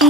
นะค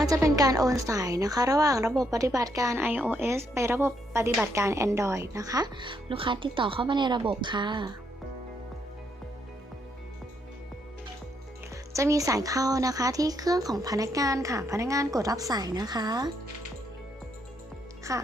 ะจะเป็นการโอนสายนะคะ ระหว่างระบบปฏิบัติการ iOS ไประบบปฏิบัติการ Android นะคะ ลูกค้าติดต่อเข้ามาในระบบค่ะ จะมีสายเข้านะคะที่เครื่องของพนักงานค่ะ พนักงานกดรับสายนะคะค่ะ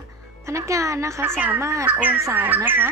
พนักงานนะคะสามารถโอนสายนะคะ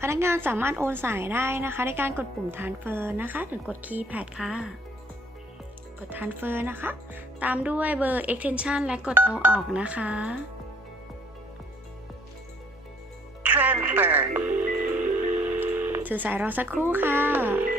พนักงานสามารถโอนสายได้นะคะ ในการกดปุ่ม transfer นะคะหรือกด keypad ค่ะ กด transfer นะคะ ตามด้วยเบอร์ extension และกดโทรออกนะคะ Transfer. ถือสายรอสักครู่ค่ะ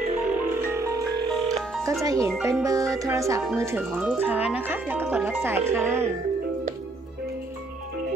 ก็จะเห็นเป็นเบอร์โทรศัพท์มือถือของลูกค้านะคะ แล้วก็กดรับสายค่ะ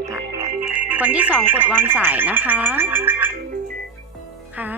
ค่ะคนที่สองกดวางสายนะคะ ค่ะ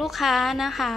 ลูกค้านะคะ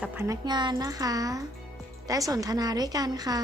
กับพนักงานนะคะ ได้สนทนาด้วยกันค่ะ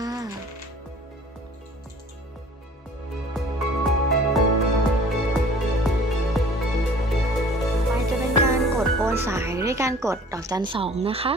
ไปจะเป็นการกดโอนสายด้วยการกดดอกจันสองนะคะ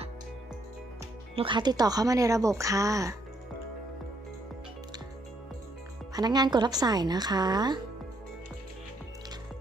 ลูกค้าติดต่อเข้ามาในระบบค่ะ พนักงานกดรับสายนะคะ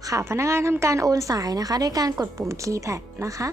ค่ะพนักงานทำการโอนสายนะคะ ด้วยการกดปุ่ม keypad นะคะ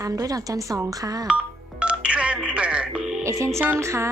ตามด้วยดอกจันสองค่ะ Transfer. extension ค่ะ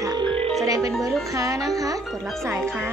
ค่ะแสดงเป็นเบอร์ลูกค้านะคะ กดรับสายค่ะ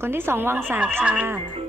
คนที่สองวางสายค่ะค่ะ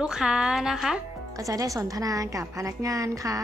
ลูกค้านะคะ ก็จะได้สนทนากับพนักงานค่ะ